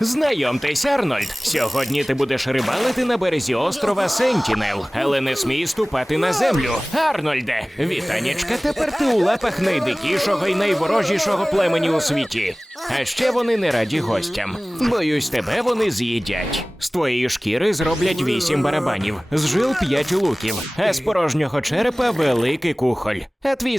Знайомтесь, Арнольд. Сьогодні ти будеш рибалити на березі острова Сентінел, але не смій ступати на землю. Арнольде, вітанечка, тепер ти у лапах найдикішого і найворожішого племені у світі. А ще вони не раді гостям. Боюсь, тебе вони з'їдять. З твоєї шкіри зроблять вісім барабанів, з жил п'ять луків, а з порожнього черепа великий кухоль. А твій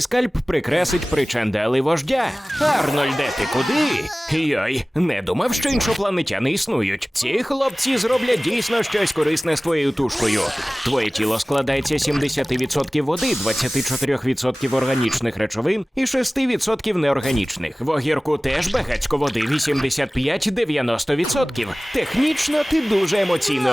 скальп прикрасить причандали вождя. Арнольде, ти куди? Йой, не думав, що іншопланетяни існують. Ці хлопці зроблять дійсно щось корисне з твоєю тушкою. Твоє тіло складається 70% води, 24% органічних речовин і 6% неорганічних. В огірку теж багацько води, 85-90%. Технічно ти дуже емоційний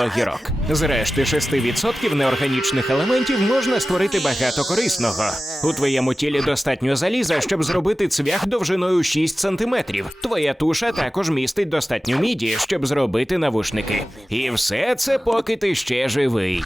огірок. З решти 6% неорганічних елементів можна створити багато корисного. У твоєму тілі достатньо заліза, щоб зробити цвях довжиною 6 см. Твоя туша також містить достатньо міді, щоб зробити навушники. І все це поки ти ще живий.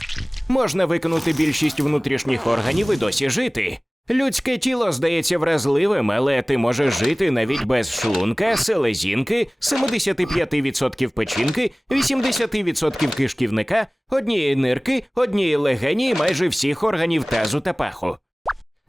Можна виконати більшість внутрішніх органів і досі жити. Людське тіло здається вразливим, але ти можеш жити навіть без шлунка, селезінки, 75% печінки, 80% кишківника, однієї нирки, однієї легені і майже всіх органів тазу та паху.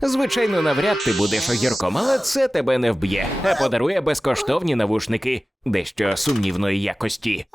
Звичайно, навряд ти будеш огірком, але це тебе не вб'є, а подарує безкоштовні навушники, дещо сумнівної якості.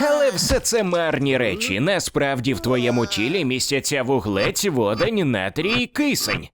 Але все це марні речі. Насправді в твоєму тілі містяться вуглець, водень, натрій кисень.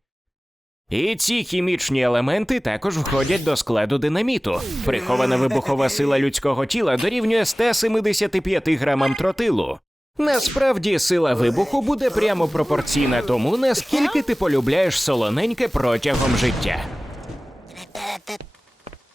І ці хімічні елементи також входять до складу динаміту. Прихована вибухова сила людського тіла дорівнює 175 грамам тротилу. Насправді сила вибуху буде прямо пропорційна тому, наскільки ти полюбляєш солоненьке протягом життя.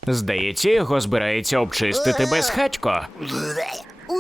Здається, його збирається обчистити безхатько.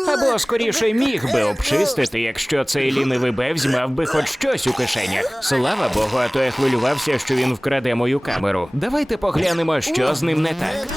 Або скоріше міг би обчистити, якщо цей лінивий бевзь мав би хоч щось у кишенях. Слава Богу, а то я хвилювався, що він вкраде мою камеру. Давайте поглянемо, що з ним не так.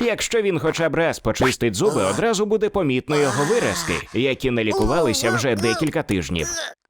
Якщо він хоча б раз почистить зуби, одразу буде помітно його виразки, які не лікувалися вже декілька тижнів.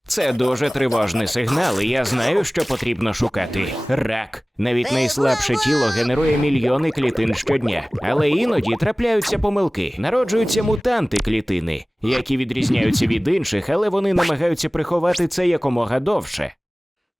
Це дуже тривожний сигнал, і я знаю, що потрібно шукати. Рак. Навіть найслабше тіло генерує мільйони клітин щодня, але іноді трапляються помилки, народжуються мутанти клітини, які відрізняються від інших, але вони намагаються приховати це якомога довше.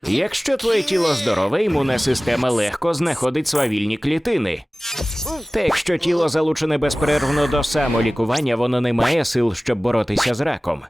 Якщо твоє тіло здорове, імунна система легко знаходить свавільні клітини. Та якщо тіло залучене безперервно до самолікування, воно не має сил, щоб боротися з раком.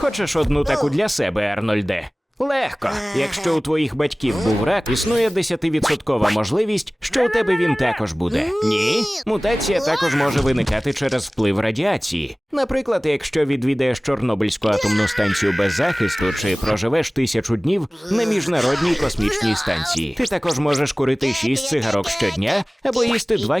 Хочеш одну таку для себе, Арнольде? Легко. Якщо у твоїх батьків був рак, існує 10% можливість, що у тебе він також буде. Ні, мутація також може виникати через вплив радіації. Наприклад, якщо відвідаєш Чорнобильську атомну станцію без захисту чи проживеш тисячу днів на міжнародній космічній станції. Ти також можеш курити 6 цигарок щодня або їсти 2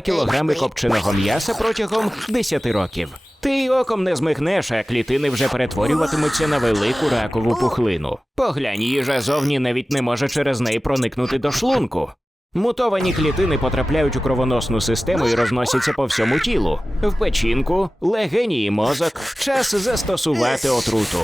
кілограми копченого м'яса протягом 10 років. Ти й оком не змихнеш, а клітини вже перетворюватимуться на велику ракову пухлину. Поглянь, їжа зовні навіть не може через неї проникнути до шлунку. Мутовані клітини потрапляють у кровоносну систему і розносяться по всьому тілу. В печінку, легені і мозок. Час застосувати отруту.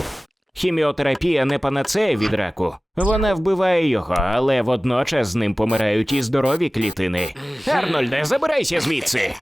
Хіміотерапія не панацея від раку. Вона вбиває його, але водночас з ним помирають і здорові клітини. Арнольде, забирайся звідси.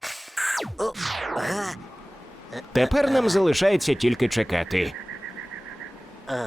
Тепер нам залишається тільки чекати.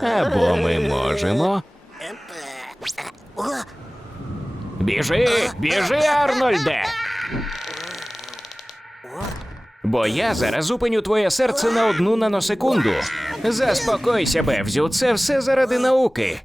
Або ми можемо. Біжи, біжи, Арнольде. Бо я зараз зупиню твоє серце на одну наносекунду. Заспокойся, Бевзю, це все заради науки.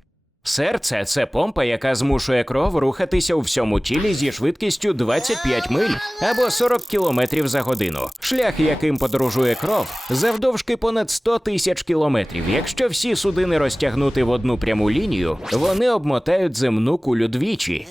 Серце це помпа, яка змушує кров рухатися у всьому тілі зі швидкістю 25 миль або 40 кілометрів за годину. Шлях, яким подорожує кров, завдовжки понад 100 тисяч кілометрів. Якщо всі судини розтягнути в одну пряму лінію, вони обмотають земну кулю двічі.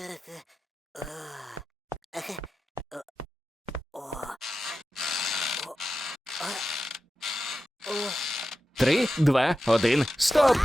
Три, два, один, стоп!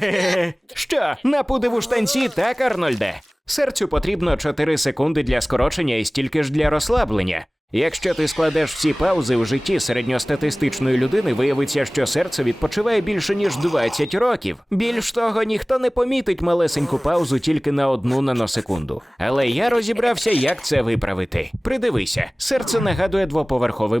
Що, напудив у штанці, так, Арнольде? Серцю потрібно 4 секунди для скорочення і стільки ж для розслаблення. Якщо ти складеш всі паузи в житті середньостатистичної людини, виявиться, що серце відпочиває більше ніж 20 років. Більш того, ніхто не помітить малесеньку паузу тільки на одну наносекунду. Але я розібрався, як це виправити. Придивися, серце нагадує двоповерховий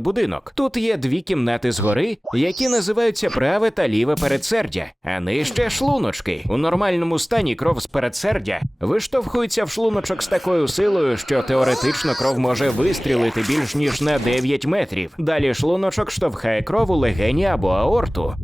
будинок. Тут є дві кімнати згори, які називаються праве та ліве передсердя, а нижче шлуночки. У нормальному стані кров з передсердя виштовхується в шлуночок з такою силою, що теоретично кров може вистрілити більш ніж на 9 метрів. Далі шлуночок штовхає кров у легені або аорту.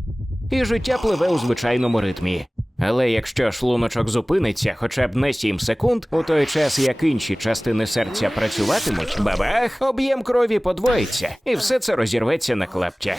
І життя пливе у звичайному ритмі. Але якщо шлуночок зупиниться хоча б на 7 секунд, у той час як інші частини серця працюватимуть, бабах, об'єм крові подвоїться, і все це розірветься на клаптя.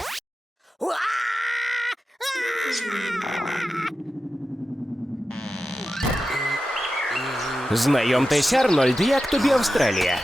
Знайомтесь, Арнольд, як тобі Австралія?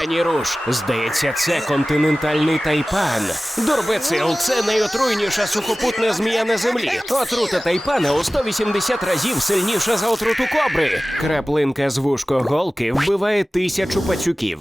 Ані руш, здається, це континентальний тайпан. Дорбецил це найотруйніша сухопутна змія на землі. Отрута тайпана у 180 разів сильніша за отруту кобри. Краплинка з вушкоголки вбиває тисячу пацюків.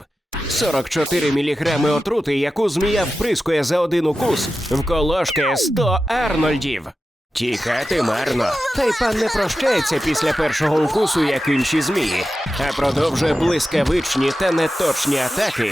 44 міліграми отрути, яку змія вприскує за один укус, вколошкає 100 арнольдів. Тікати марно. Тайпан не прощається після першого укусу, як інші змії, а продовжує блискавичні та неточні атаки,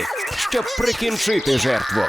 щоб прикінчити жертву.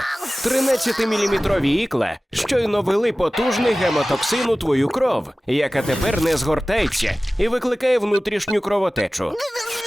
13-міліметрові ікла щойно вели потужний гемотоксин у твою кров, яка тепер не згортається і викликає внутрішню кровотечу.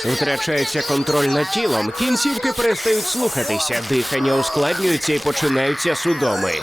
Втрачається контроль над тілом, кінцівки перестають слухатися, дихання ускладнюється і починаються судоми.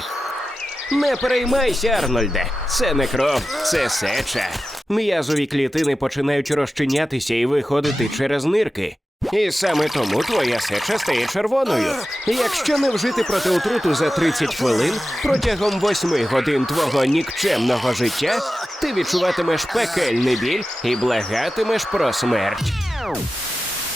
Не переймайся, Арнольде. Це не кров, це сеча. М'язові клітини починають розчинятися і виходити через нирки. І саме тому твоя сеча стає червоною. Якщо не вжити проти отруту за 30 хвилин протягом 8 годин твого нікчемного життя, ти відчуватимеш пекельний біль і благатимеш про смерть.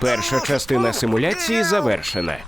Перша частина симуляції завершена.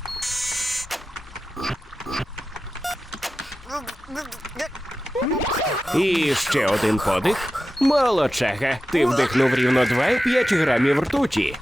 І ще один подих. Молодчага, ти вдихнув рівно 2,5 грамів ртуті.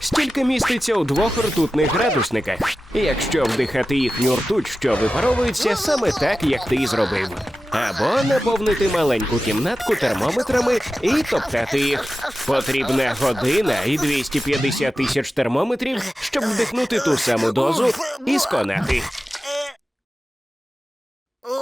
Стільки міститься у двох ртутних градусниках. Якщо вдихати їхню ртуть, що випаровується саме так, як ти зробив. Або наповнити маленьку кімнатку термометрами і топтати їх. Потрібна година і 250 тисяч термометрів, щоб вдихнути ту саму дозу і сконати.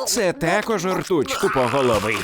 Це також ртуть тупоголовий.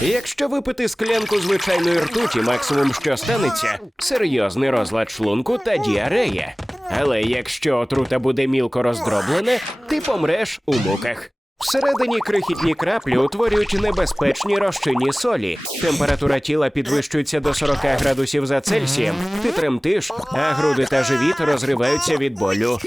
Якщо випити склянку звичайної ртуті, максимум, що станеться, серйозний розлад шлунку та діарея. Але якщо отрута буде мілко роздроблена, ти помреш у муках. Всередині крихітні краплі утворюють небезпечні розчинні солі. Температура тіла підвищується до 40 градусів за Цельсієм. Ти тремтиш, а груди та живіт розриваються від болю.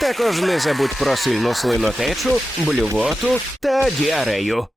Також не забудь про сильну слинотечу, блювоту та діарею.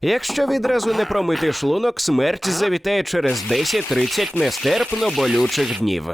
Якщо відразу не промити шлунок, смерть завітає через 10-30 нестерпно болючих днів.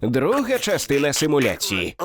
Друга частина симуляції.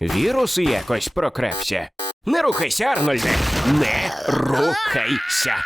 Вірус якось прокрався. Не рухайся, Арнольде! Не рухайся!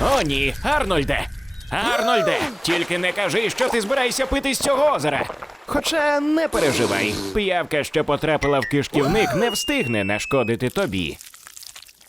О, ні, Арнольде! Арнольде! Тільки не кажи, що ти збираєшся пити з цього озера. Хоча не переживай, п'явка, що потрапила в кишківник, не встигне нашкодити тобі.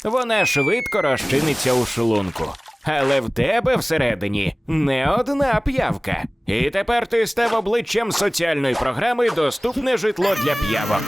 Вона швидко розчиниться у шлунку. Але в тебе всередині не одна п'явка. І тепер ти став обличчям соціальної програми Доступне житло для п'явок.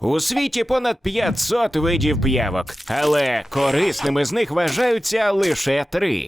У світі понад 500 видів п'явок, але корисними з них вважаються лише три.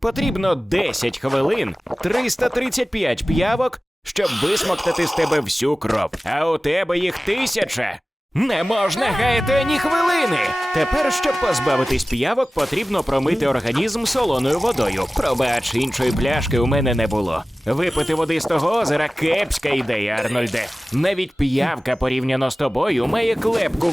Потрібно 10 хвилин, 335 п'явок, щоб висмоктати з тебе всю кров. А у тебе їх тисяча. Не можна гаяти ані хвилини. Тепер, щоб позбавитись п'явок, потрібно промити організм солоною водою. Пробач, іншої пляшки у мене не було. Випити води з того озера кепська ідея, Арнольде. Навіть п'явка порівняно з тобою має клепку в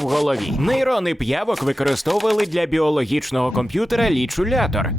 голові. Нейрони п'явок використовували для біологічного комп'ютера лічулятор.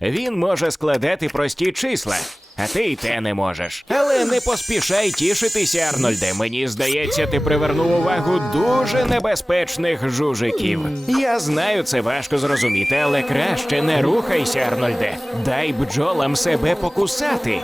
Він може складати прості числа, а ти й те не можеш. Але не поспішай тішитися, Арнольде. Мені здається, ти привернув увагу дуже небезпечних жужиків. Я знаю, це важко зрозуміти, але краще не рухайся, Арнольде. Дай бджолам себе покусати.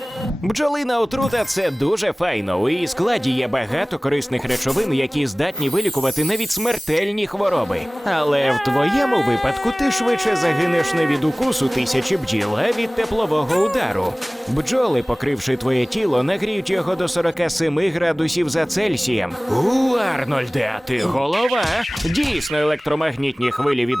Бджолина отрута це дуже файно. У її складі є багато корисних речовин, які здатні вилікувати навіть смертельні хвороби. Але в твоєму випадку ти швидше загинеш не від укусу тисячі бджіл, а від теплового удару. Бджоли, покривши твоє тіло, нагріють його до 47 градусів за Цельсієм. У, Арнольде, а ти голова. Дійсно, електромагнітні хвилі від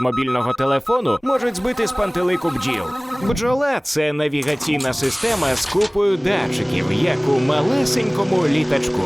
мобільного телефону можуть збити з пантелику бджіл. Бджола це навігаційна система з купою датчиків, як у малесенькому літачку.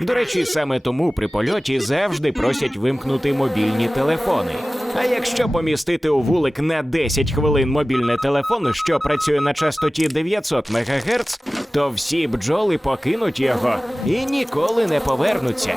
До речі, саме тому при польоті завжди просять вимкнути мобільні телефони. А якщо помістити у вулик на 10 хвилин мобільний телефон, що працює на частоті 900 МГц, то всі бджоли покинуть його і ніколи не повернуться.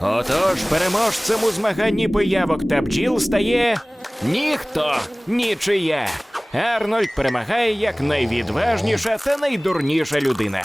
Отож, переможцем у змаганні пиявок та бджіл стає ніхто, нічия. Арнольд перемагає як найвідважніша та найдурніша людина.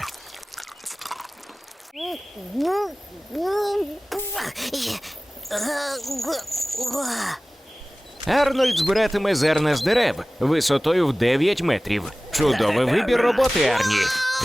Арнольд збиратиме зерна з дерев висотою в 9 метрів. Чудовий вибір роботи, Арні.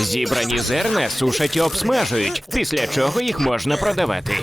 Зібрані зерна сушать і обсмажують, після чого їх можна продавати.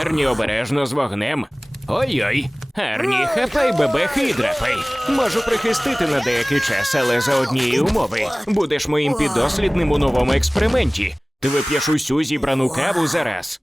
Арні обережно з вогнем. Ой-ой, гарні хапай бебехи і. Можу прихистити на деякий час, але за однієї умови. Будеш моїм підослідним у новому експерименті. Ти вип'єш усю зібрану каву за раз.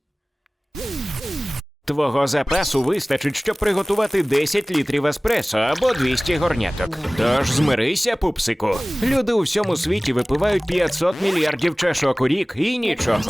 Твого запасу вистачить, щоб приготувати 10 літрів еспресо або 200 горняток. Тож змирися, пупсику. Люди у всьому світі випивають 500 мільярдів чашок у рік і нічого.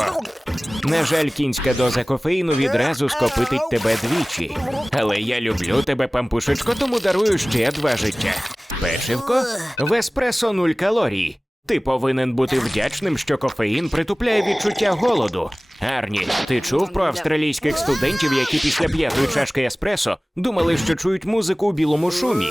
На жаль, кінська доза кофеїну відразу скопитить тебе двічі. Але я люблю тебе, пампушечко, тому дарую ще два життя. Печивко в еспресо нуль калорій. Ти повинен бути вдячним, що кофеїн притупляє відчуття голоду. Арні, ти чув про австралійських студентів, які після п'ятої чашки еспресо думали, що чують музику у білому шумі.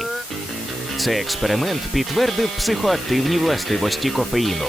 Цей експеримент підтвердив психоактивні властивості кофеїну.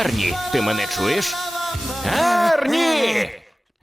Арні, ти мене чуєш? Арні!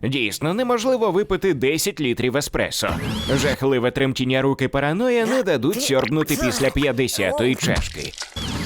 Дійсно, неможливо випити 10 літрів еспресо. Жахливе тремтіння руки параноя не дадуть сьорбнути після 50-ї чашки.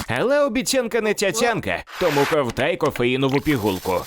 Але обіцянка не цяцянка, тому ковтай кофеїнову пігулку.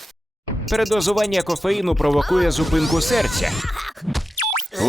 Передозування кофеїну провокує зупинку серця.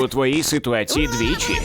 У твоїй ситуації двічі.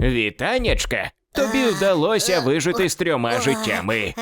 Вітанячка, тобі вдалося вижити з трьома життями.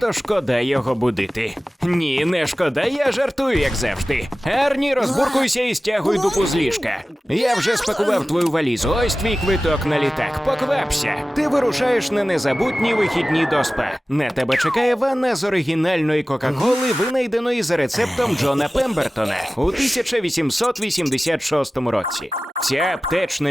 То шкода його будити. Ні, не шкода, я жартую, як завжди. Арні, розбуркуйся і стягуй дупу з ліжка. Я вже спакував твою валізу. Ось твій квиток на літак. Поквапся. Ти вирушаєш на незабутні вихідні до спа. На тебе чекає ванна з оригінальної Кока-Коли, винайденої за рецептом Джона Пембертона у 1886 році. Ця аптечна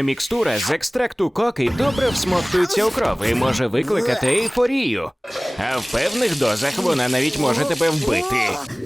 мікстура з екстракту коки добре всмоктується у кров і може викликати ейфорію. А в певних дозах вона навіть може тебе вбити.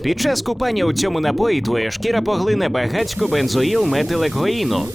Під час купання у цьому напої твоя шкіра поглине багацько бензоїл метилекоїну.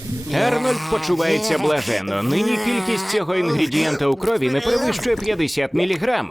Арнольд почувається блаженно. Нині кількість цього інгредієнта у крові не перевищує 50 мг.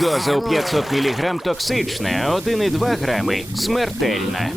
Доза у 500 мг токсична, а 1,2 грами смертельна.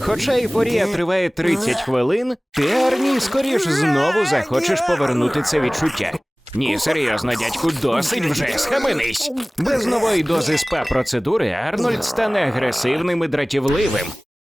Хоча ейфорія триває 30 хвилин, ти Арні скоріш знову захочеш повернути це відчуття. Ні, серйозно, дядьку, досить вже схаменись. Без нової дози спа-процедури Арнольд стане агресивним і дратівливим.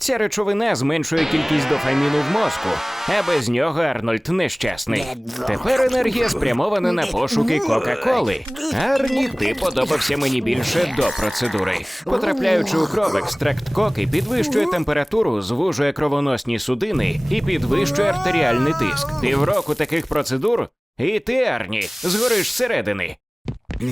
Ця речовина зменшує кількість дофаміну в мозку, а без нього Арнольд нещасний. Тепер енергія спрямована на пошуки Кока-Коли. Арні, ти подобався мені більше до процедури. Потрапляючи у кров, екстракт коки підвищує температуру, звужує кровоносні судини і підвищує артеріальний тиск. Півроку таких процедур, і ти, Арні, згориш зсередини.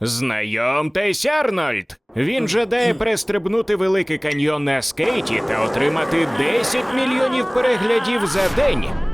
Знайомтесь, Арнольд! Він жадає перестрибнути великий каньйон на скейті та отримати 10 мільйонів переглядів за день.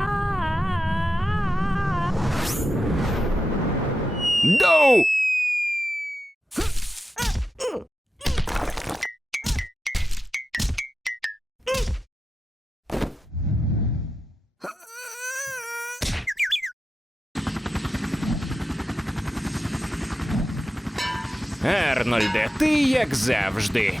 Арнольде, ти як завжди.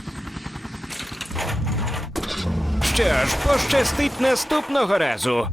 Що ж, пощастить наступного разу.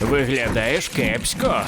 Виглядаєш кепсько.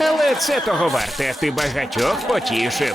Але це того варте, ти багатьох потішив.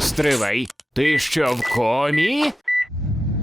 Стривай, ти що в комі?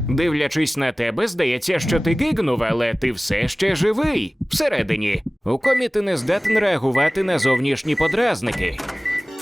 Дивлячись на тебе, здається, що ти гигнув, але ти все ще живий. Всередині. У комі ти не здатен реагувати на зовнішні подразники.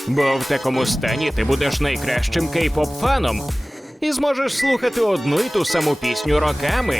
Бо в такому стані ти будеш найкращим кей-поп фаном і зможеш слухати одну і ту саму пісню роками.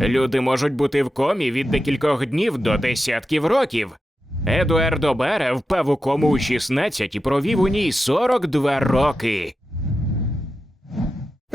Люди можуть бути в комі від декількох днів до десятків років. Едуардо Бара впав у кому у 16 і провів у ній 42 роки.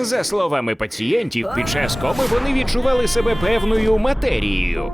За словами пацієнтів, під час коми вони відчували себе певною матерією.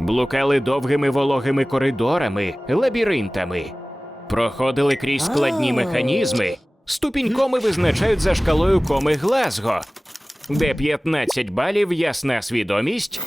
Блукали довгими вологими коридорами, лабіринтами, проходили крізь складні механізми. Ступінь коми визначають за шкалою коми Глазго, де 15 балів ясна свідомість,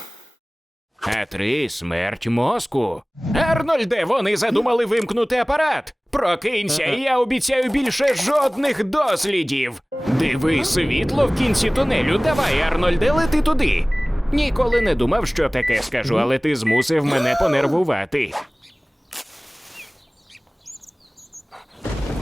а три смерть мозку. Арнольде, вони задумали вимкнути апарат. Прокинься, і я обіцяю більше жодних дослідів. Диви світло в кінці тунелю. Давай, Арнольде, лети туди. Ніколи не думав, що таке скажу, але ти змусив мене понервувати.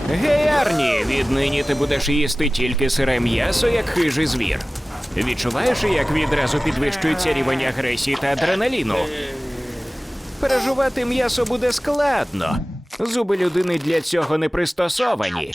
Гей, Арні, віднині ти будеш їсти тільки сире м'ясо, як хижий звір. Відчуваєш, як відразу підвищується рівень агресії та адреналіну? Пережувати м'ясо буде складно. Зуби людини для цього не пристосовані.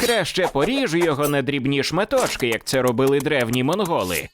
Краще поріж його на дрібні шматочки, як це робили древні монголи.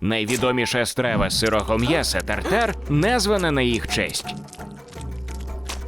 Найвідоміша страва сирого м'яса тартар названа на їх честь.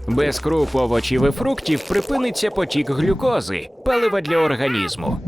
Без круп, овочів і фруктів припиниться потік глюкози, палива для організму.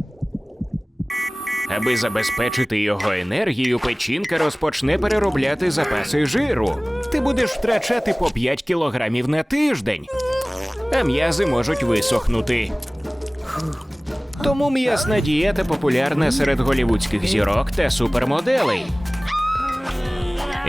Аби забезпечити його енергію, печінка розпочне переробляти запаси жиру. Ти будеш втрачати по 5 кілограмів на тиждень, а м'язи можуть висохнути. Тому м'ясна дієта популярна серед голівудських зірок та супермоделей.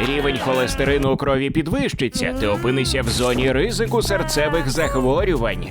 Рівень холестерину у крові підвищиться, ти опинишся в зоні ризику серцевих захворювань.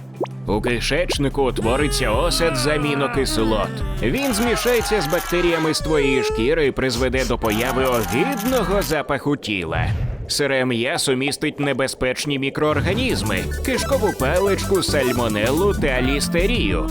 У кишечнику утвориться осад з амінокислот. Він змішається з бактеріями з твоєї шкіри і призведе до появи огидного запаху тіла. Сире м'ясо містить небезпечні мікроорганізми, кишкову паличку, сальмонеллу та лістерію,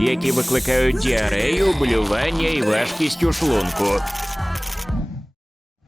які викликають діарею, блювання і важкість у шлунку.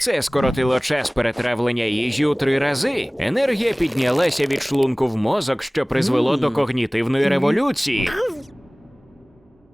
Це скоротило час перетравлення їжі у три рази. Енергія піднялася від шлунку в мозок, що призвело до когнітивної революції.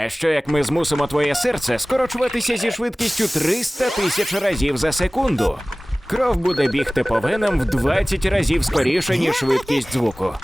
А що як ми змусимо твоє серце скорочуватися зі швидкістю 300 тисяч разів за секунду? Кров буде бігти по венам в 20 разів скоріше, ніж швидкість звуку.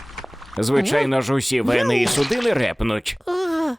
Звичайно ж, усі вени і судини репнуть,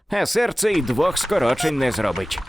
а серце і двох скорочень не зробить.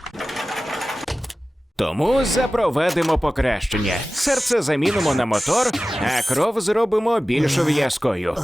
Тому запровадимо покращення. Серце замінимо на мотор, а кров зробимо більш в'язкою.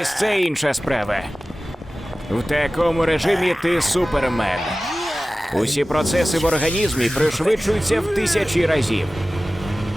Ось це інша справа. В такому режимі ти супермен. Усі процеси в організмі пришвидшуються в тисячі разів.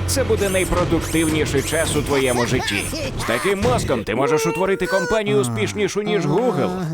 Це буде найпродуктивніший час у твоєму житті. З таким мозком ти можеш утворити компанію успішнішу, ніж Google.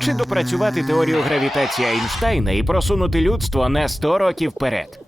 Чи допрацювати теорію гравітації Айнштайна і просунути людство на 100 років вперед.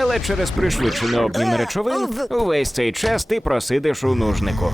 Але через пришвидшений обмін речовин увесь цей час ти просидиш у нужнику.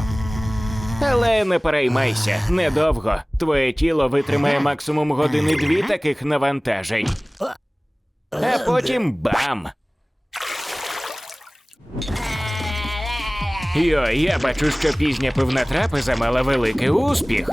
Але не переймайся, недовго. Твоє тіло витримає максимум години дві таких навантажень. А потім бам! Йой, я бачу, що пізня пивна трапеза мала великий успіх.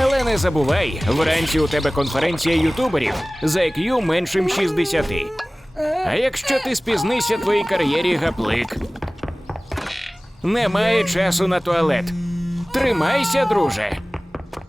Але не забувай, вранці у тебе конференція ютуберів за IQ меншим 60. А якщо ти спізнися твоїй кар'єрі гаплик. Немає часу на туалет. Тримайся, друже.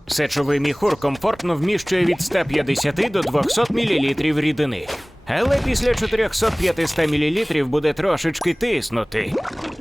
Сечовий міхур комфортно вміщує від 150 до 200 мл рідини. Але після 400-500 мл буде трошечки тиснути.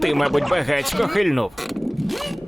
Ти, мабуть, багацько хильнув.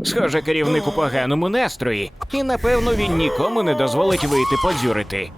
Схоже, керівник у поганому настрої, і напевно він нікому не дозволить вийти подзюрити.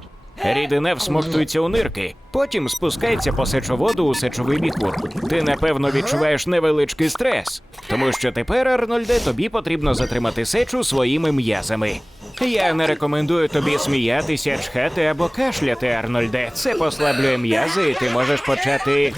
Рідина всмоктується у нирки, потім спускається по сечоводу у сечовий міхур. Ти напевно відчуваєш невеличкий стрес, тому що тепер, Арнольде, тобі потрібно затримати сечу своїми м'язами. Я не рекомендую тобі сміятися, чхати або кашляти, Арнольде. Це послаблює м'язи, і ти можеш почати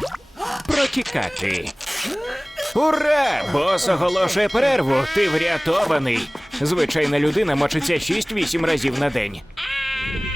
протікати. Ура! Бос оголошує перерву. Ти врятований. Звичайна людина мочиться 6-8 разів на день.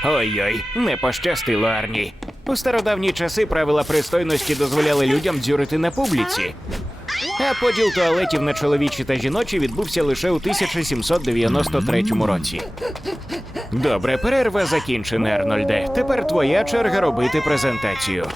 Ой-ой, не пощастило Арні. У стародавні часи правила пристойності дозволяли людям дзюрити на публіці. А поділ туалетів на чоловічі та жіночі відбувся лише у 1793 році. Добре, перерва закінчена, Арнольде. Тепер твоя черга робити презентацію.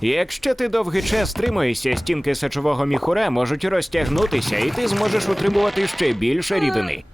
Якщо ти довгий час стримуєшся, стінки сечового міхура можуть розтягнутися, і ти зможеш утримувати ще більше рідини.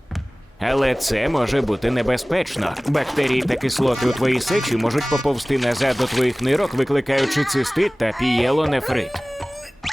Але це може бути небезпечно. Бактерії та кислоти у твоїй сечі можуть поповзти назад до твоїх нирок, викликаючи цистит та пієлонефрит.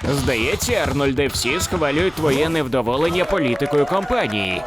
Здається, Арнольде, всі схвалюють твоє невдоволення політикою компанії.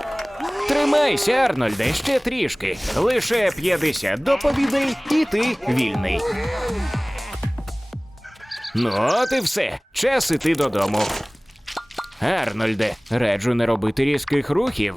Тримайся, Арнольде, ще трішки. Лише 50 доповідей, і ти вільний. Ну, от і все. Час іти додому. Арнольде, раджу не робити різких рухів.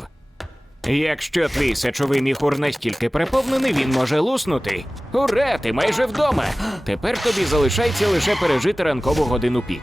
Якщо твій сечовий міхур настільки переповнений, він може луснути. Ура, ти майже вдома. Тепер тобі залишається лише пережити ранкову годину пік.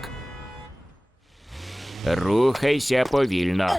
Рухайся повільно.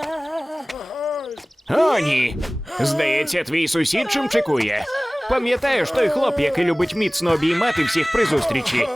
О, ні. Здається, твій сусід чим чекує. Пам'ятаєш той хлоп, який любить міцно обіймати всіх при зустрічі?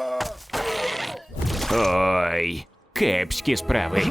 Ой, кепські справи.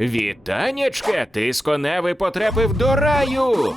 Вітанячка, ти з коневи потрапив до раю.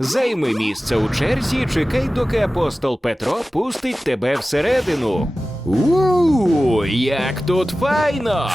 Займи місце у черзі, і чекай, доки апостол Петро пустить тебе всередину. У, як тут файно!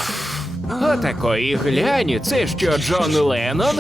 Отакої глянь, це що Джон Леннон?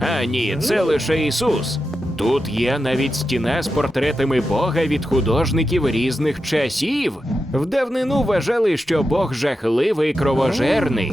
А ні, це лише Ісус. Тут є навіть стіна з портретами Бога від художників різних часів. В давнину вважали, що Бог жахливий і кровожерний.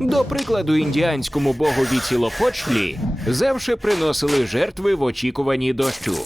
До прикладу, індіанському богу Віцілопочлі завше приносили жертви в очікуванні дощу.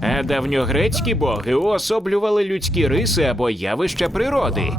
А давньогрецькі боги уособлювали людські риси або явища природи.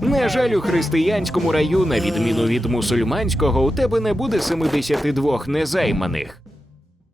На жаль, у християнському раю, на відміну від мусульманського, у тебе не буде 72 незайманих.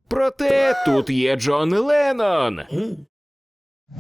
Проте тут є Джон Леннон.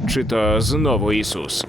Чи то знову Ісус?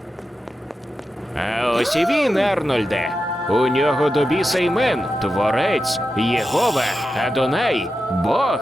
А ось і він, Арнольде. У нього до біса імен Творець, Єгова, Адонай, Бог.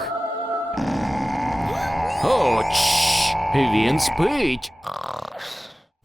О, чш, він спить.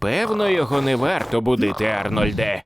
Певно, його не варто будити, Арнольде.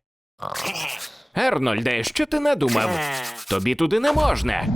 Арнольде, що ти надумав? Тобі туди не можна.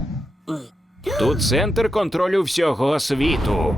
Тут центр контролю всього світу.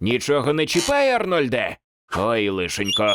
Нічого не чіпай, Арнольде. Ой, лишенько.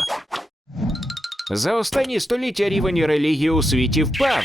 За останні століття рівень релігії у світі впав.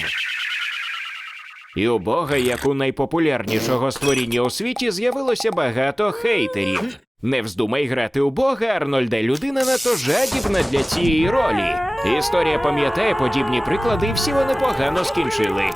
І у Бога, як у найпопулярнішого створіння у світі, з'явилося багато хейтерів. Не вздумай грати у Бога, Арнольде, людина надто жадібна для цієї ролі. Історія пам'ятає подібні приклади, і всі вони погано скінчили.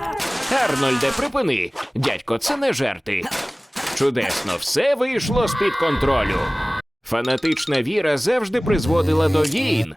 Арнольде, припини. Дядько, це не жарти. Чудесно, все вийшло з-під контролю. Фанатична віра завжди призводила до війн.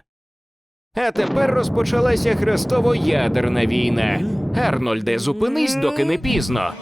А тепер розпочалася хрестово-ядерна війна. Арнольде, зупинись, доки не пізно.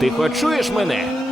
Ти хоч чуєш мене?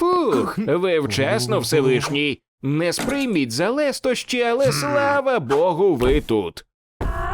Фух, ви вчасно, Всевишній. Не сприйміть за лестощі, але слава Богу, ви тут.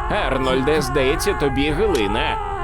Арнольде, здається, тобі глина.